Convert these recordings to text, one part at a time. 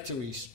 factories.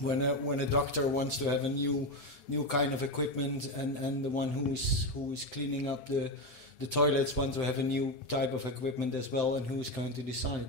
When a, when a doctor wants to have a new new kind of equipment, and, and the one who is who is cleaning up the the toilets wants to have a new type of equipment as well, and who is going to decide.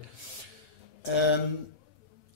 Um,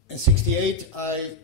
in '68, I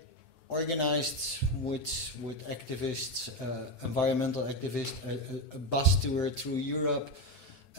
organized with with activists, uh, environmental activists, a, a, bus tour through Europe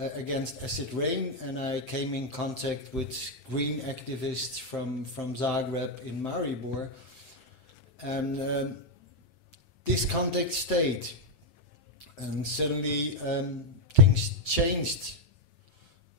uh, against acid rain, and I came in contact with green activists from from Zagreb in Maribor, and um, this contact stayed, and suddenly um, things changed.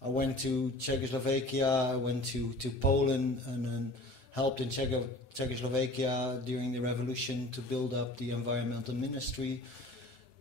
I went to Czechoslovakia, I went to, to Poland, and, and helped in Czech Czechoslovakia during the revolution to build up the environmental ministry,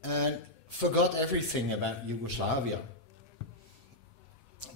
and forgot everything about Yugoslavia.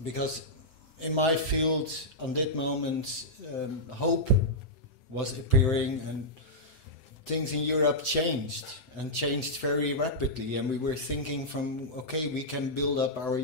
Because in my field, on that moment, um, hope was appearing, and things in Europe changed and changed very rapidly. And we were thinking from, okay, we can build up our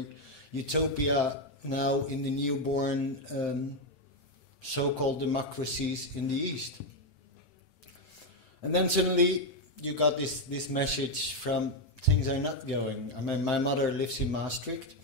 utopia now in the newborn um, so-called democracies in the East. And then suddenly you got this, this message from things are not going. I mean, my mother lives in Maastricht,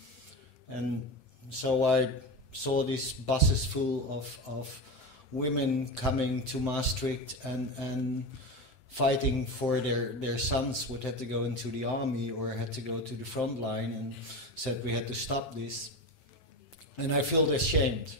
and so I saw these buses full of, of women coming to Maastricht and, and fighting for their, their sons would have to go into the army or had to go to the front line and said we had to stop this. And I felt ashamed.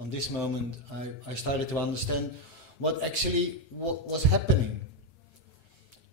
On this moment, I, I started to understand what actually what was happening.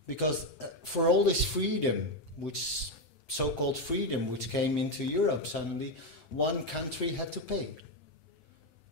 Because uh, for all this freedom, which so-called freedom, which came into Europe suddenly, one country had to pay.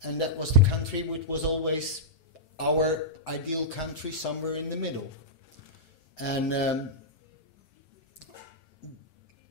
And that was the country which was always our ideal country somewhere in the middle. And um,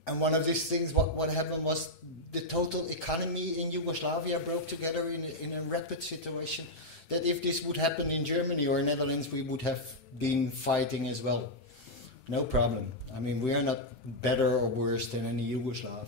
and one of these things, what, what happened was the total economy in Yugoslavia broke together in in a rapid situation. That if this would happen in Germany or Netherlands, we would have been fighting as well. No problem. I mean, we are not better or worse than any Yugoslav.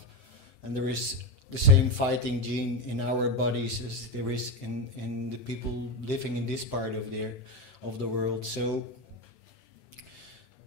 And there is the same fighting gene in our bodies as there is in, in the people living in this part of the, of the world. So,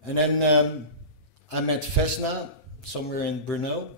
and then um, I met Vesna somewhere in Brno,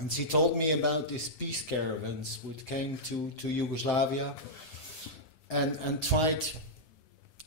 and she told me about these peace caravans which came to, to Yugoslavia and, and tried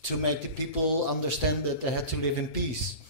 to make the people understand that they had to live in peace.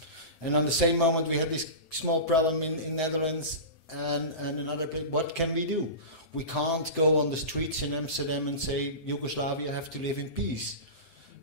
And on the same moment, we had this small problem in, in Netherlands and, and another place. What can we do? We can't go on the streets in Amsterdam and say Yugoslavia have to live in peace.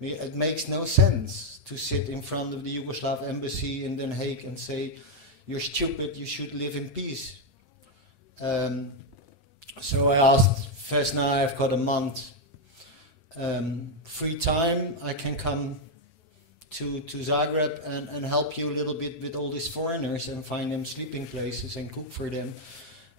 It makes no sense to sit in front of the Yugoslav embassy in Den Haag and say, "You're stupid. You should live in peace." Um, so I asked Vesna, I've got a month um, free time. I can come to, to Zagreb and, and help you a little bit with all these foreigners and find them sleeping places and cook for them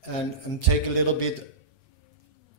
and, and take a little bit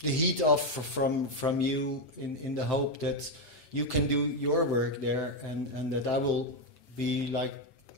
the heat off from, from you in, in the hope that you can do your work there and, and that I will be like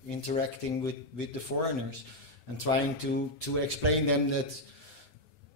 interacting with, with the foreigners and trying to, to explain them that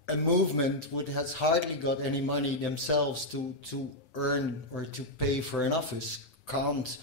a movement which has hardly got any money themselves to, to earn or to pay for an office can't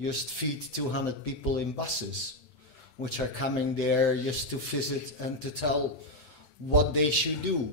just feed 200 people in buses, which are coming there just to visit and to tell what they should do.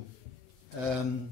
Um,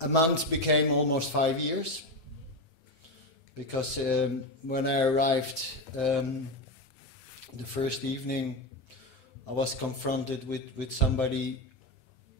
a month became almost five years because um, when I arrived um, the first evening, I was confronted with, with somebody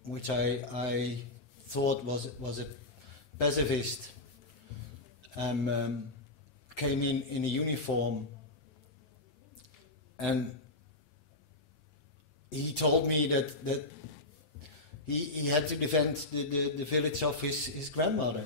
which I, I thought was, was a pacifist um, um, came in in a uniform and he told me that, that he, he had to defend the, the, the village of his, his grandmother.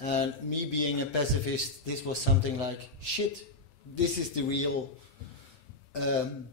And me being a pacifist, this was something like, shit, this is the real um,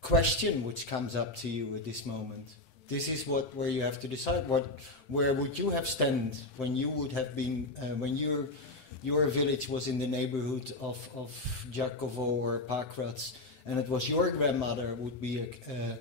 question which comes up to you at this moment this is what where you have to decide what where would you have stand when you would have been uh, when your your village was in the neighborhood of of Đakovo or Pakrac and it was your grandmother would be uh,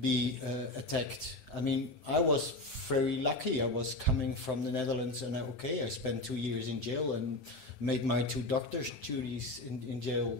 be uh, attacked. I mean, I was very lucky. I was coming from the Netherlands, and I, okay, I spent two years in jail and made my two doctor's duties in, in jail.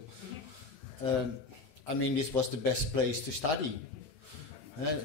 Um, I mean, this was the best place to study. Uh,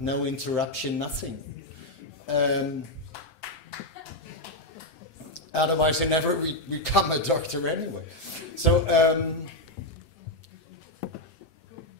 no interruption, nothing. Um, otherwise, I never re- become a doctor anyway. So um,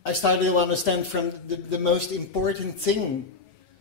I started to understand from the, the most important thing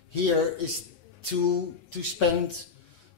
here is to to spend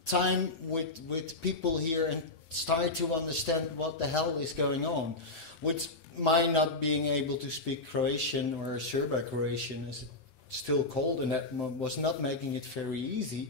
time with with people here and start to understand what the hell is going on. With my not being able to speak Croatian or Serbo-Croatian, as it's still cold and that was not making it very easy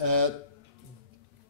uh,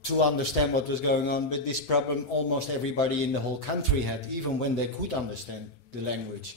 to understand what was going on. But this problem almost everybody in the whole country had, even when they could understand the language.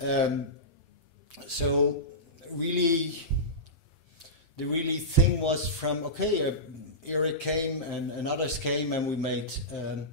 Um, so really, the really thing was from okay, uh, Eric came and, and others came, and we made. Um,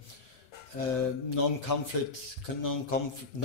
uh, non-conflict, non-violent conflict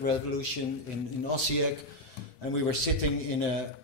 resolution in, in Osijek, and we were sitting in a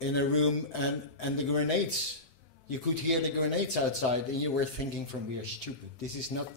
in a room, and and the grenades, you could hear the grenades outside, and you were thinking, "From we are stupid. This is not,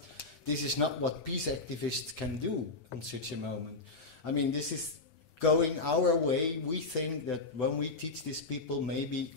this is not what peace activists can do in such a moment." I mean, this is going our way. We think that when we teach these people, maybe,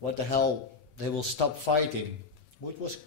what the hell, they will stop fighting. which was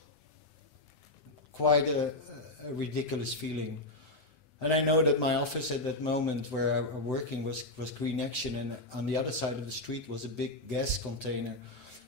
quite a, a, ridiculous feeling. And I know that my office at that moment where I was working was, was Green Action, and on the other side of the street was a big gas container.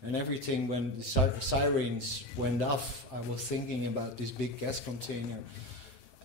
And everything, when the sirens went off, I was thinking about this big gas container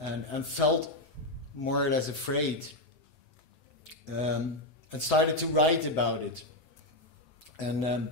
and, and felt more or less afraid. Um, and started to write about it. And um,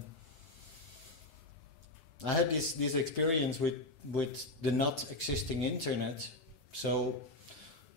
I had this, this experience with with the not existing internet. So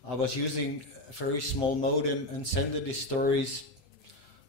I was using a very small modem and sending these stories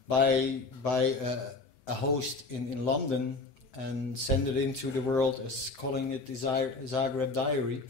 by by uh, a host in, in London and send it into the world as calling it the Zagreb Diary.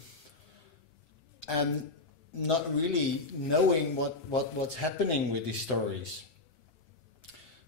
And not really knowing what, what, what's happening with these stories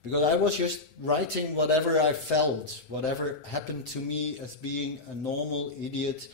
because I was just writing whatever I felt, whatever happened to me as being a normal idiot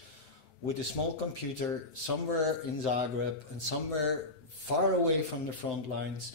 with a small computer somewhere in Zagreb and somewhere far away from the front lines,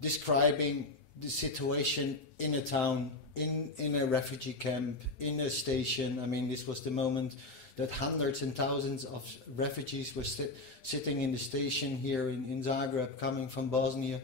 describing the situation in a town, in, in a refugee camp, in a station. I mean, this was the moment that hundreds and thousands of refugees were sit, sitting in the station here in, in Zagreb, coming from Bosnia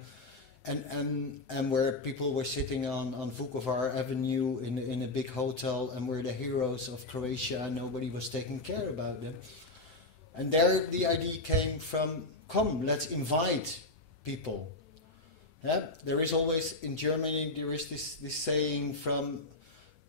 and, and, and where people were sitting on, on Vukovar Avenue in, in a big hotel and were the heroes of Croatia and nobody was taking care about them. And there the idea came from, come, let's invite people. Yeah? There is always, in Germany, there is this, this saying from,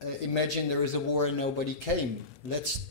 uh, imagine there is a war and nobody came. Let's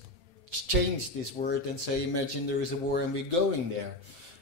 change this word and say, imagine there is a war and we're going there.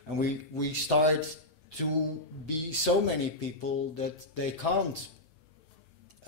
And we, we start to be so many people that they can't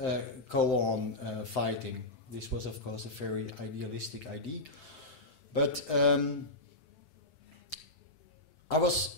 uh, go on uh, fighting. This was, of course, a very idealistic idea. But um, I was,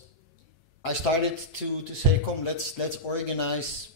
I started to, to say, come, let's, let's organize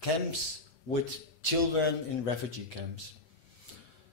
camps with children in refugee camps.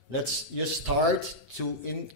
Let's just start to, in,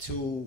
to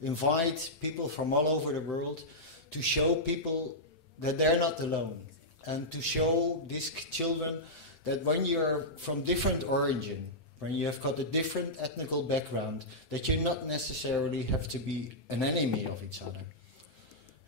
invite people from all over the world to show people that they're not alone and to show these children that when you're from different origin, when you have got a different ethnical background, that you not necessarily have to be an enemy of each other.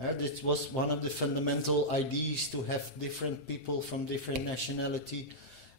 Uh, this was one of the fundamental ideas to have different people from different nationality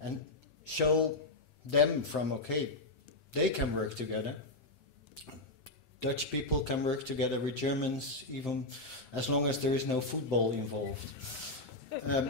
and show them from okay, they can work together Dutch people can work together with Germans, even as long as there is no football involved. Um,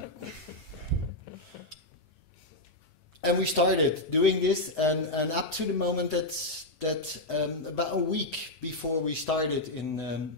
and we started doing this, and, and up to the moment that that um, about a week before we started in um,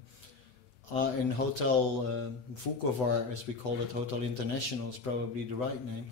uh, in Hotel uh, Vukovar, as we call it, Hotel International is probably the right name.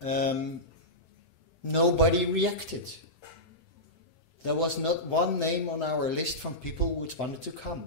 Um, nobody reacted. There was not one name on our list from people who wanted to come.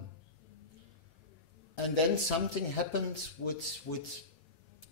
and then something happened which, which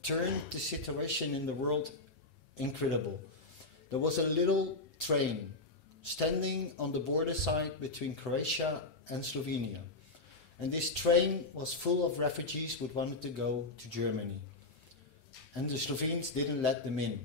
turned the situation in the world incredible. There was a little train standing on the border side between Croatia and Slovenia. And this train was full of refugees who wanted to go to Germany. And the Slovenes didn't let them in.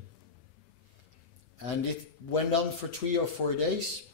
And it went on for three or four days.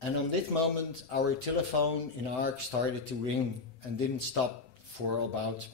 And on this moment, our telephone in ARK started to ring and didn't stop for about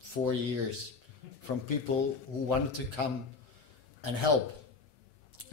four years from people who wanted to come and help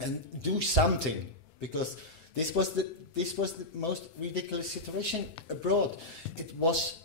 and do something because this was the this was the most ridiculous situation abroad. It was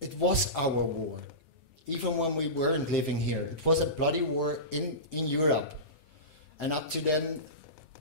it was our war, even when we weren't living here. It was a bloody war in in Europe, and up to then,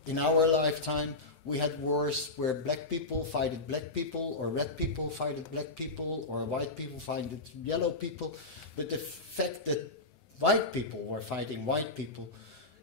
in our lifetime, we had wars where black people fighted black people, or red people fighted black people, or white people fighted yellow people. But the fact that white people were fighting white people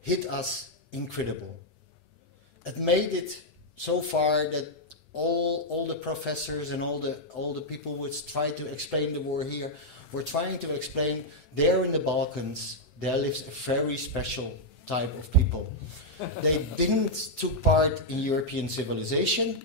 hit us incredible. It made it so far that all, all the professors and all the, all the people which tried to explain the war here were trying to explain there in the Balkans there lives a very special type of people. they didn't took part in European civilization.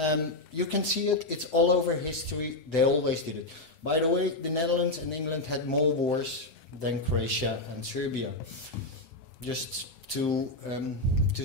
Um, you can see it, it's all over history, they always did it. By the way, the Netherlands and England had more wars than Croatia and Serbia. Just to, um, to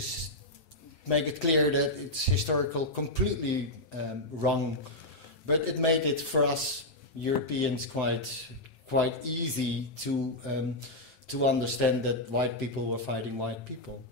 make it clear that it's historical completely um, wrong, but it made it for us Europeans quite quite easy to um, to understand that white people were fighting white people.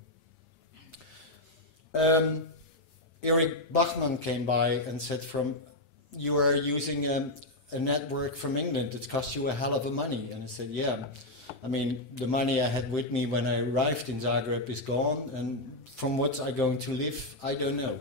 Um, Eric Bachman came by and said, "From you are using a, a network from England. It cost you a hell of a money." And I said, "Yeah." I mean, the money I had with me when I arrived in Zagreb is gone, and from what I'm going to live, I don't know.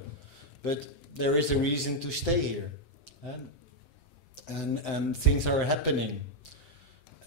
But there is a reason to stay here. Um, and, and things are happening.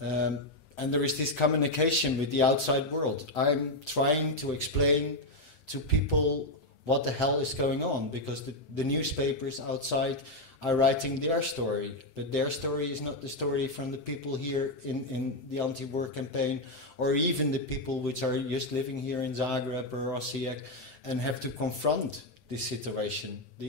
Um, and there is this communication with the outside world. I'm trying to explain to people what the hell is going on because the, the newspapers outside are writing their story, but their story is not the story from the people here in, in the anti-war campaign, or even the people which are just living here in Zagreb or Osijek and have to confront this situation, the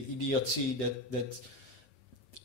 idiocy that, that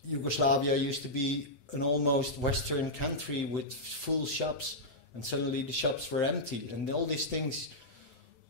Yugoslavia used to be an almost Western country with full shops, and suddenly the shops were empty, and all these things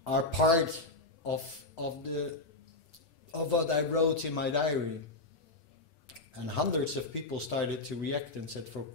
are part of of the of what I wrote in my diary and hundreds of people started to react and said, "For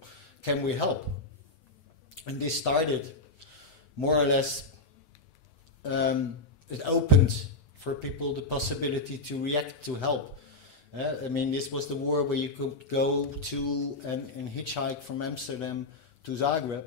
can we help?" And this started more or less. Um, it opened for people the possibility to react to help. Uh, I mean, this was the war where you could go to and, and hitchhike from Amsterdam to Zagreb,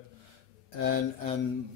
and um,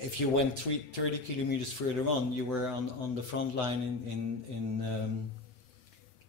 if you went three, 30 kilometers further on, you were on, on the front line in, in, in um,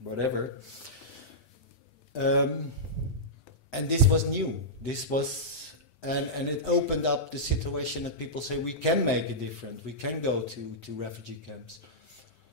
whatever. Um, and this was new. This was, and, and it opened up the situation that people say we can make a difference. We can go to, to refugee camps.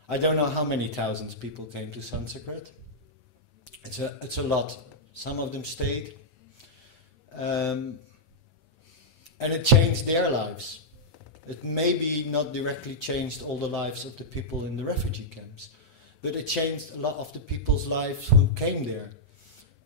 I don't know how many thousands people came to Suncokret. It's a, it's a lot. Some of them stayed. Um, and it changed their lives. It maybe not directly changed all the lives of the people in the refugee camps, but it changed a lot of the people's lives who came there.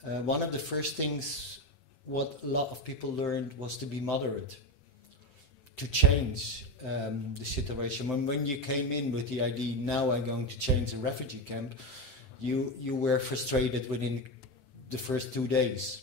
Uh, one of the first things what a lot of people learned was to be moderate, to change um, the situation. When, when you came in with the idea, now I'm going to change a refugee camp, you, you were frustrated within the first two days.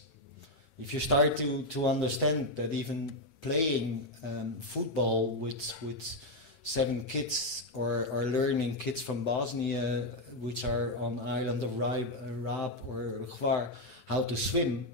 If you start to, to understand that even playing um, football with, with seven kids or, or learning kids from Bosnia, which are on island of Rab or Hvar, how to swim,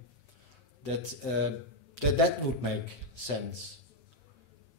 that, uh, that that would make sense.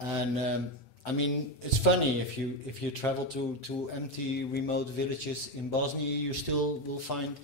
And um, I mean, it's funny if you if you travel to, to empty remote villages in Bosnia, you still will find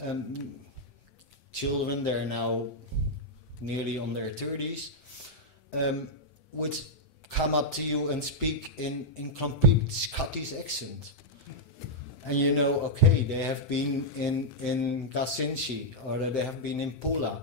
um, children. They're now nearly on their thirties, um, which come up to you and speak in in complete Scottish accent. and you know, okay, they have been in in Gasinci or they have been in Pula.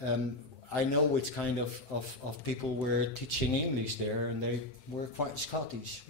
Um, I know which kind of, of, of people were teaching English there, and they were quite Scottish.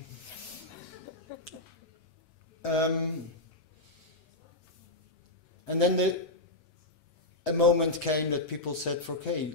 um, and then the, a moment came that people said, "Okay,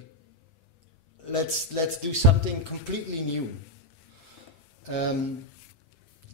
let's let's do something completely new. Um,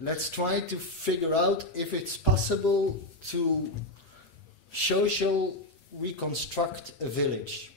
let's try to figure out if it's possible to social reconstruct a village."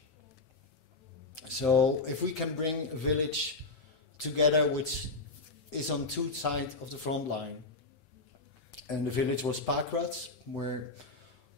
So if we can bring a village together which is on two sides of the front line, and the village was Pakrac, where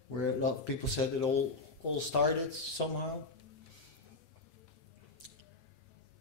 where a lot of people said it all all started somehow.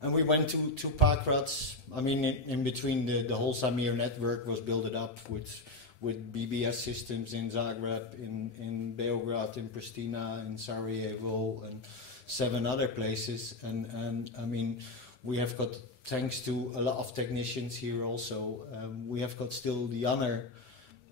And we went to, to Pakrac. I mean, in, in, between the, the whole ZaMir network was built up with with BBS systems in Zagreb, in, in Beograd, in Pristina, in Sarajevo, and seven other places. And, and I mean, we have got, thanks to a lot of technicians here also, um, we have got still the honor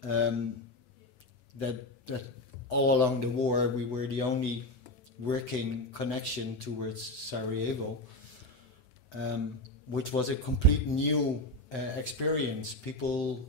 um, that, that all along the war we were the only working connection towards Sarajevo, um, which was a complete new uh, experience. People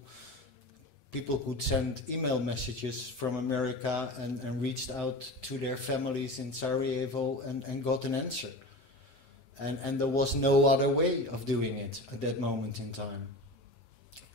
people could send email messages from America and, and reached out to their families in Sarajevo and, and got an answer. And, and there was no other way of doing it at that moment in time.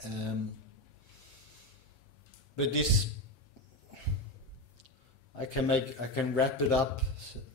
Um, but this, I can make, I can wrap it up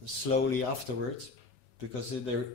slowly afterwards, because there,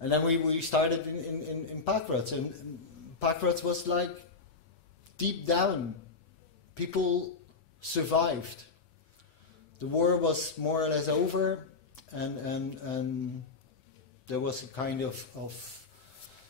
and then we, we started in, in, in, Pakrac, and Pakrac was like deep down, people survived. The war was more or less over, and, and, and there was a kind of, of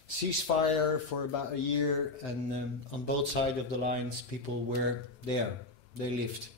ceasefire for about a year, and um, on both sides of the lines, people were there. They lived.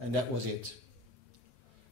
And that was it.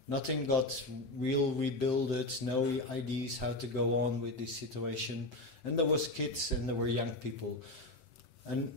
Nothing got real rebuilded, no ideas how to go on with this situation. And there was kids and there were young people. And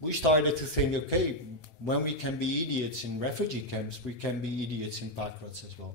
we started to think, okay, when we can be idiots in refugee camps, we can be idiots in Pakrac as well.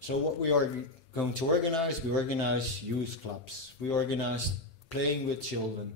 So what we are going to organize, we organize youth clubs, we organize playing with children.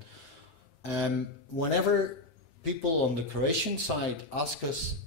Um, whenever people on the Croatian side ask us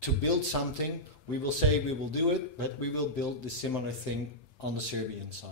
to build something, we will say we will do it, but we will build the similar thing on the Serbian side.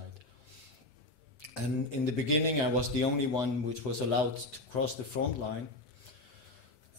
And in the beginning, I was the only one which was allowed to cross the front line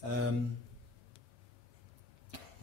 um,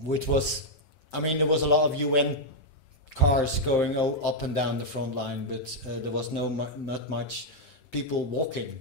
which was, I mean, there was a lot of UN cars going up and down the front line, but uh, there was no mu not much people walking,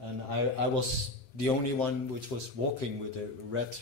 and I, I was the only one which was walking with a red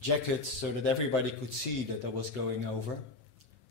jacket so that everybody could see that I was going over.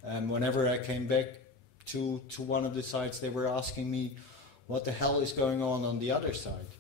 And whenever I came back to, to one of the sites, they were asking me, what the hell is going on on the other side?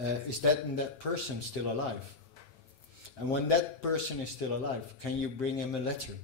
Uh, is that that person still alive? And when that person is still alive, can you bring him a letter?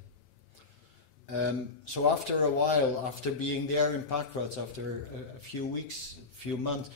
Um, so after a while, after being there in Pakrac, after a, a, few weeks, a few months,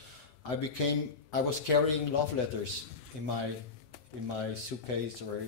I became, I was carrying love letters in my, in my suitcase or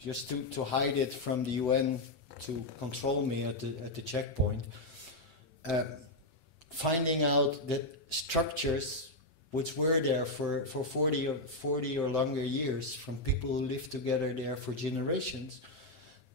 just to, to hide it from the UN to control me at the, at the checkpoint. Uh, finding out that structures which were there for, for 40, or, 40 or longer years from people who lived together there for generations,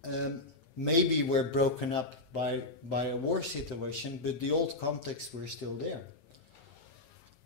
um, maybe were broken up by, by a war situation, but the old context were still there.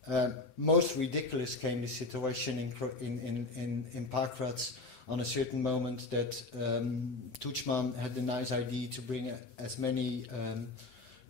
Uh, most ridiculous came the situation in, in, in, in, in Pakrac on a certain moment that um, Tuđman had the nice idea to bring a, as many um,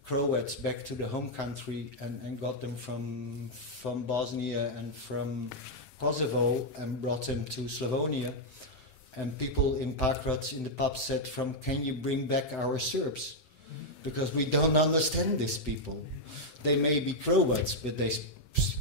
Croats back to the home country and, and got them from, from Bosnia and from Kosovo and brought them to Slavonia. And people in Pakrac in the pub said, from, can you bring back our Serbs? Because we don't understand these people. They may be Croats, but they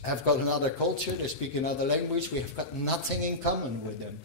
have got another culture, they speak another language, we have got nothing in common with them.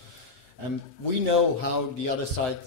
And we know how the other side,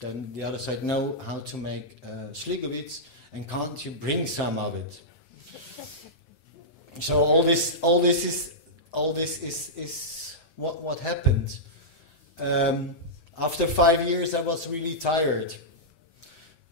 then the other side know how to make uh, Sligovic, and can't you bring some of it? so all this, all this is, all this is, is what, what happened. Um, after five years, I was really tired.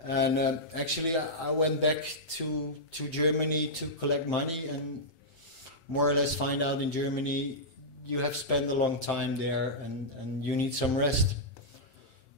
And um, actually, I, I, went back to, to Germany to collect money and more or less find out in Germany you have spent a long time there and, and you need some rest.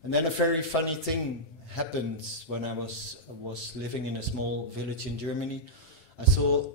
And then a very funny thing happened when I was, was living in a small village in Germany. I saw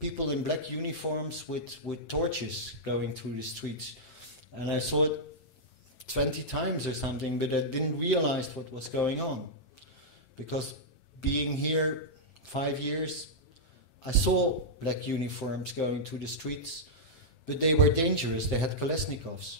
people in black uniforms with, with torches going through the streets. And I saw it 20 times or something, but I didn't realize what was going on. Because being here five years, I saw black uniforms going through the streets, but they were dangerous. They had Kalashnikovs.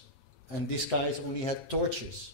And these guys only had torches.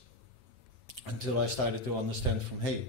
Until I started to understand from, hey,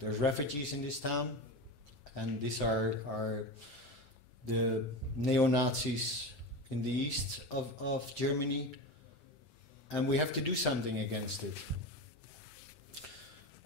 there's refugees in this town, and these are, are the neo-Nazis in the east of, of Germany, and we have to do something against it.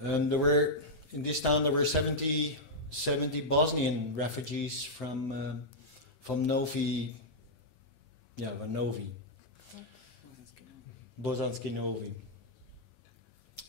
And there were, in this town, there were 70, 70 Bosnian refugees from, uh, from Novi, yeah, Novi, Bosanski Novi.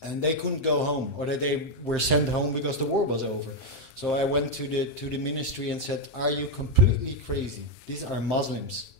And they couldn't go home, or they were sent home because the war was over. So I went to the, to the ministry and said, Are you completely crazy? These are Muslims.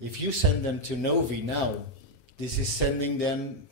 If you send them to Novi now, this is sending them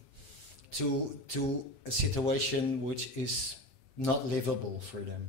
to, to a situation which is not livable for them.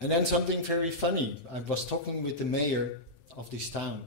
And then something very funny. I was talking with the mayor of this town,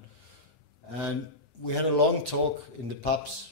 and we had a long talk in the pubs.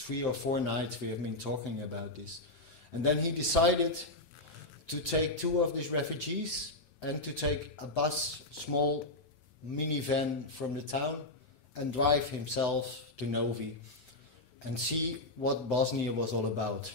Three or four nights we have been talking about this. And then he decided to take two of these refugees and to take a bus, small minivan from the town and drive himself to Novi and see what Bosnia was all about.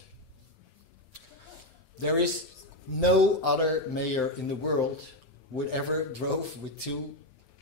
There is no other mayor in the world would ever drove with two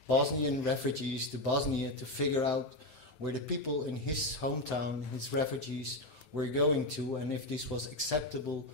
Bosnian refugees to Bosnia to figure out where the people in his hometown, his refugees, were going to and if this was acceptable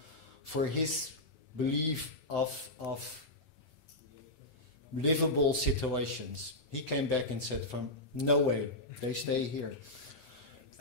for his belief of, of livable situations. He came back and said, from no way, they stay here.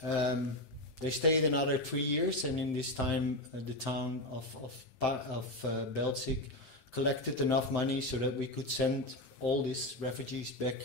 Um, they stayed another three years, and in this time, uh, the town of, of, of uh, Belzig collected enough money so that we could send all these refugees back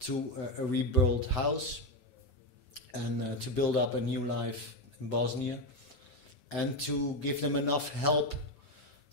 to a, a rebuilt house and uh, to build up a new life in Bosnia and to give them enough help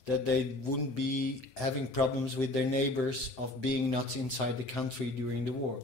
that they wouldn't be having problems with their neighbors of being not inside the country during the war.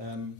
Um,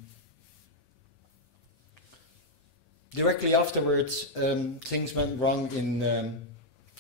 directly afterwards, um, things went wrong in um,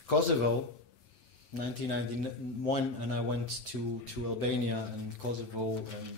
Kosovo, 1991, and I went to, to Albania and Kosovo and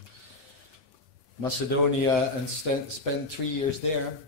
Macedonia and spent three years there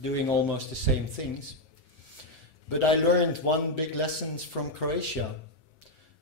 doing almost the same things. But I learned one big lesson from Croatia.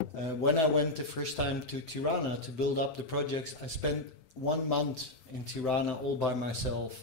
Uh, when I went the first time to Tirana to build up the projects, I spent one month in Tirana all by myself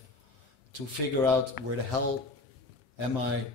to figure out where the hell am I?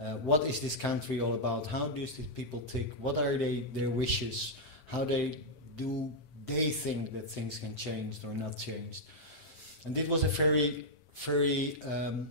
Uh, what is this country all about? How do these people think? What are they, their wishes? How they do they think that things can change or not change? And it was a very, very um,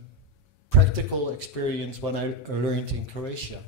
practical experience when I learned in Croatia.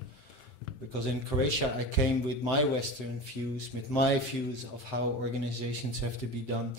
Because in Croatia I came with my Western views, with my views of how organizations have to be done.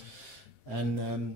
And um,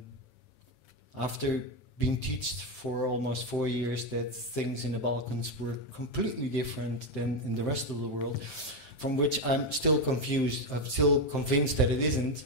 after being taught for almost four years that things in the Balkans were completely different than in the rest of the world, from which I'm still confused, I'm still convinced that it isn't,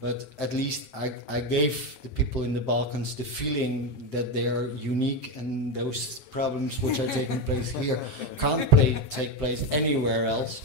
but at least I, I gave the people in the Balkans the feeling that they are unique and those problems which are taking place here can't play, take place anywhere else.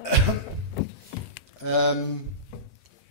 um,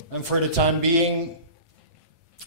and for the time being,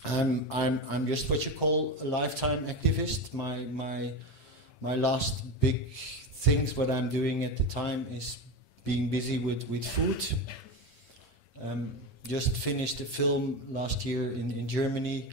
I'm, I'm, I'm just what you call a lifetime activist. My, my, my last big things, what I'm doing at the time, is being busy with, with food. Um, just finished a film last year in, in Germany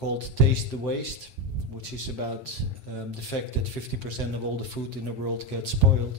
called Taste the Waste, which is about um, the fact that 50% of all the food in the world gets spoiled.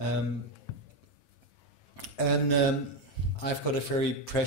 Um, and um, I've got a very precious